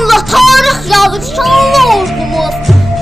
Zamanla tarih yazır şanlı ordumuz.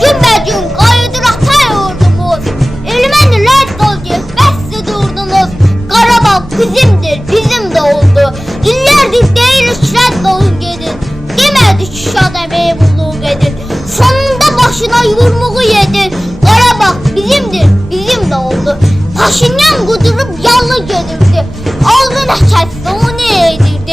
Günbegün qayıdır ata ordumuz. Elmeni rədd oldu, bəsdir durdunuz. Qarabağ bizimdir, bizim de oldu. İllərdir deyirik rədd olun gedin. Demədik Şuşada memurluq edin. Sonunda başına yumruğu yedin. Qarabağ bizimdir, bizim de oldu. Paşinyan qudurup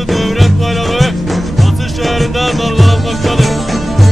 Respublikası Devlet Bayrağı Batı şehrinde dalgalanmaktadır.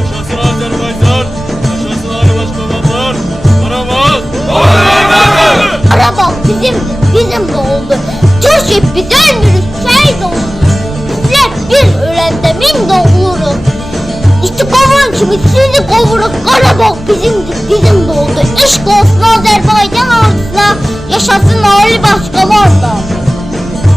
Yaşasın Azerbaycan, yaşasın Ali Başkomandan, Karabağ, Qarabağ bizimdir, bizim de oldu. Türkiye biz ölmürüz, şehit oluruz. Bizler bir öləndə min doğuluruz. İşte qovurun kimi sizi qovuruz. Qarabağ bizimdir, bizim de oldu. İşq olsun Azərbaycan ordusuna, yaşasın.